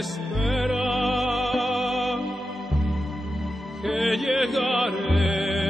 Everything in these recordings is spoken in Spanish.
espera que llegaré.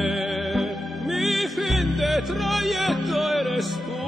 Mi fin de trayecto eres tú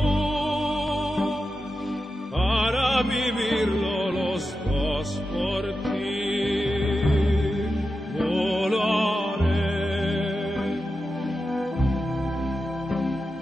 para vivirlo los dos por ti. Volaré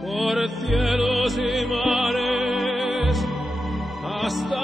por cielos y mares hasta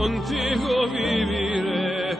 contigo viviré.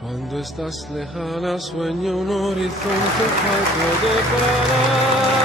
Cuando estás lejana sueño un horizonte falto de palabras.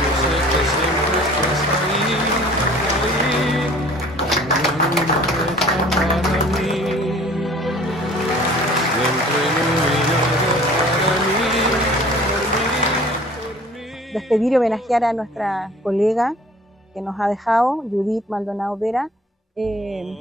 Yo sé que siempre estás ahí, ahí, una para mí. Siempre iluminado para mí, por mí, por mí. despedir y homenajear a nuestra colega que nos ha dejado, Judith Maldonado Vera, eh,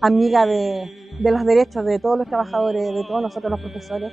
amiga de, de los derechos de todos los trabajadores, de todos nosotros los profesores,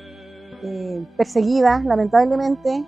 eh, perseguida lamentablemente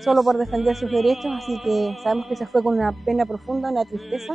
solo por defender sus derechos, así que sabemos que se fue con una pena profunda, una tristeza,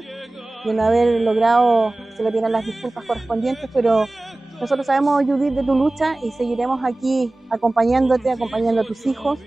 y no haber logrado que se le dieran las disculpas correspondientes, pero nosotros sabemos, Judith, de tu lucha y seguiremos aquí acompañándote, acompañando a tus hijos,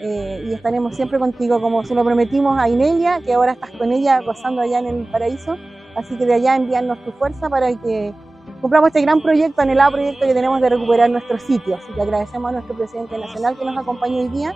eh, y estaremos siempre contigo, como se lo prometimos a Inelia, que ahora estás con ella gozando allá en el paraíso. Así que de allá envíanos tu fuerza para que cumplamos este gran proyecto, anhelado proyecto que tenemos de recuperar nuestro sitio. Así que agradecemos a nuestro presidente nacional que nos acompañó hoy día,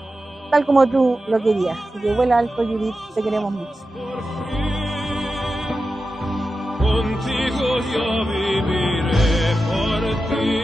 tal como tú lo querías. Así que vuela alto, Judith, te queremos mucho. Contigo yo viviré por ti.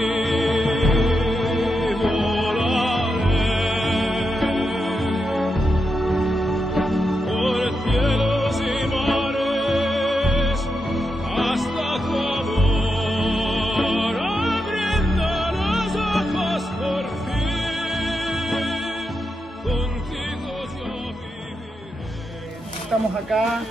Estamos acá,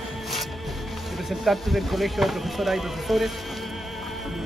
representantes del Colegio de Profesoras y Profesores,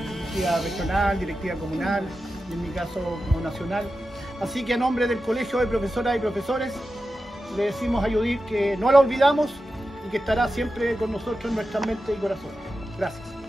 directiva regional, directiva comunal y en mi caso como nacional. Así que a nombre del Colegio de Profesoras y Profesores le decimos a Judith que no la olvidamos y que estará siempre con nosotros en nuestra mente y corazón. Gracias.